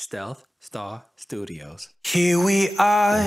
Stealth Star Studios. Here we are,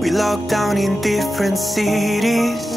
we locked down in different cities,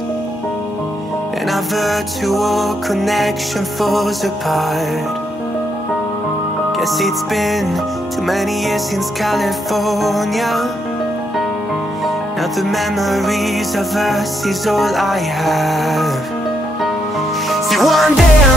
and our virtual connection falls apart. Guess it's been too many years since California. Now the memories of us is all I have. See, one day I'm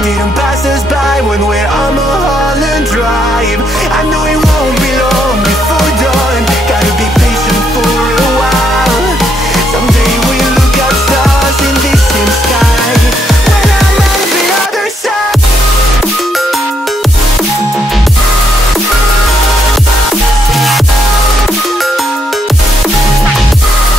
that time didn't pass us by When we're on Mulholland Drive. I know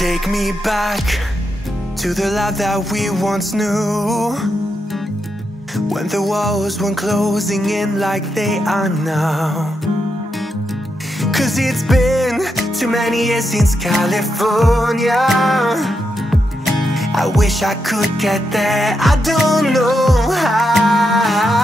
Take me back to the life that we once knew. When the walls weren't closing in like they are now. Cause it's been too many years since California. I wish I could get there, I don't know how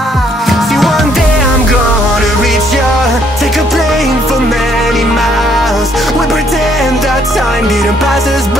Take a